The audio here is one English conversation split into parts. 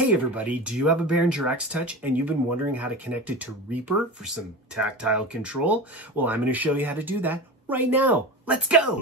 Hey everybody, do you have a Behringer X-Touch and you've been wondering how to connect it to Reaper for some tactile control? Well, I'm going to show you how to do that right now. Let's go!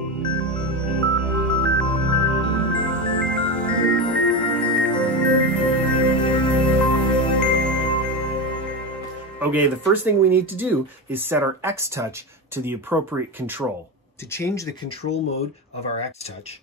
Okay, the first thing we need to do is set our X-Touch to the appropriate control. To change the control mode of our X-Touch,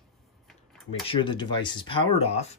make sure the device is powered off,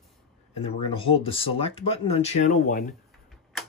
and then we're going to hold the select button on channel 1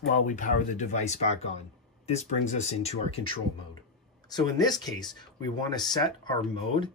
while we power the device back on. This brings us into our control mode. So in this case, we want to set our mode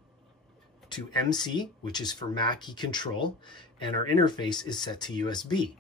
to MC, which is for Mackie control, and our interface is set to USB.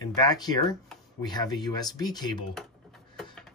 And back here, we have a USB cable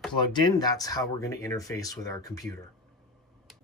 plugged in. That's how we're going to interface with our computer.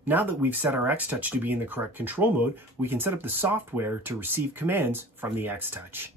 Now that we've set our X-Touch to be in the correct control mode, we can set up the software to receive commands from the X-Touch.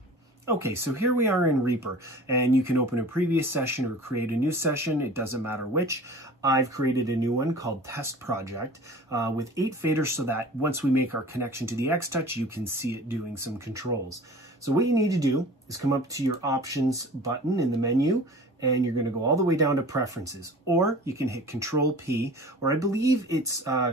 Okay, so here we are in Reaper, and you can open a previous session or create a new session, it doesn't matter which. I've created a new one called Test Project uh, with eight faders so that once we make our connection to the X-Touch, you can see it doing some controls. So what you need to do is come up to your Options button in the menu, and you're going to go all the way down to Preferences, or you can hit Control P, or I believe it's uh,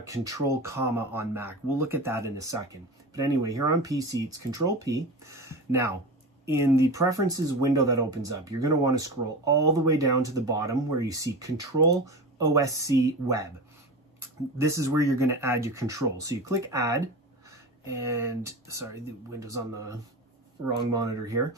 Control comma on Mac. We'll look at that in a second. But anyway, here on PC, it's Control P. Now, in the preferences window that opens up, you're going to want to scroll all the way down to the bottom where you see Control OSC Web. This is where you're going to add your control. So you click Add, and sorry, the window's on the wrong monitor here.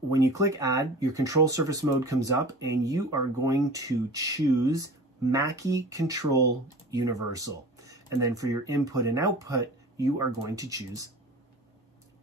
When you click Add, your control surface mode comes up, and you are going to choose Mackie Control Universal. And then for your input and output, you are going to choose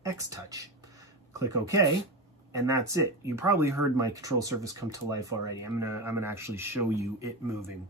X-Touch. Click OK, and that's it. You probably heard my control surface come to life already. I'm gonna, I'm gonna actually show you it moving.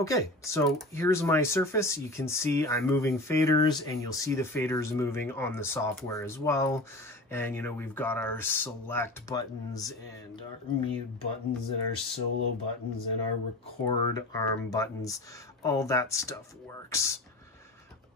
Okay, so here's my surface. You can see I'm moving faders and you'll see the faders moving on the software as well. And you know, we've got our select buttons and our mute buttons and our solo buttons and our record arm buttons. All that stuff works.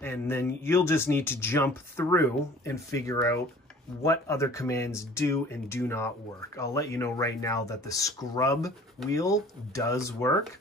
And then you'll just need to jump through and figure out what other commands do and do not work. I'll let you know right now that the scrub wheel does work,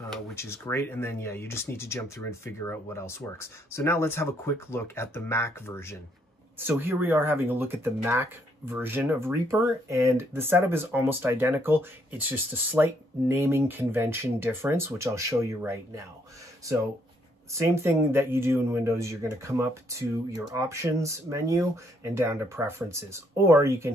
uh, which is great. And then, yeah, you just need to jump through and figure out what else works. So now let's have a quick look at the Mac version. So here we are having a look at the Mac version of Reaper, and the setup is almost identical. It's just a slight naming convention difference, which I'll show you right now. So same thing that you do in Windows, you're going to come up to your options menu and down to preferences, or you can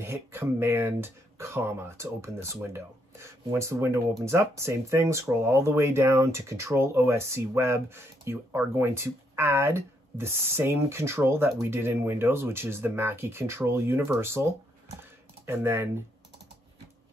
hit command comma to open this window. Once the window opens up, same thing, scroll all the way down to control OSC web. You are going to add the same control that we did in Windows, which is the Mackie control universal. And then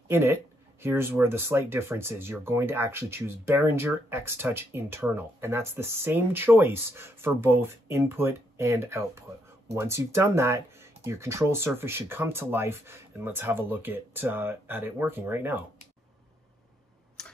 in it, here's where the slight difference is. You're going to actually choose Behringer X-Touch Internal, and that's the same choice for both input and output. Once you've done that, your control surface should come to life, and let's have a look at, uh, at it working right now.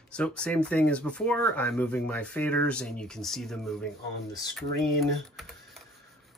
So same thing as before, I'm moving my faders, and you can see them moving on the screen.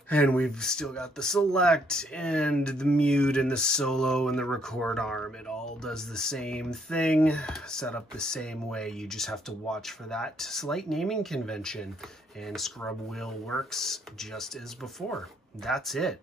And we've still got the select and the mute and the solo and the record arm. It all does the same thing, set up the same way. You just have to watch for that slight naming convention. And Scrub Wheel works just as before. That's it.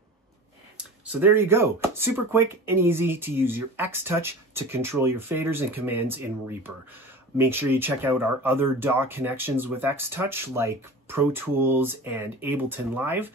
So there you go. Super quick and easy to use your X-Touch to control your faders and commands in Reaper. Make sure you check out our other DAW connections with X-Touch like Pro Tools and Ableton Live.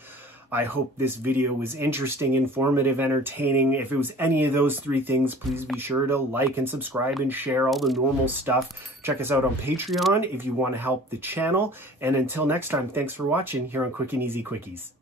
I hope this video was interesting, informative, entertaining. If it was any of those three things, please be sure to like and subscribe and share all the normal stuff. Check us out on Patreon if you want to help the channel. And until next time, thanks for watching here on Quick and Easy QuickEZ.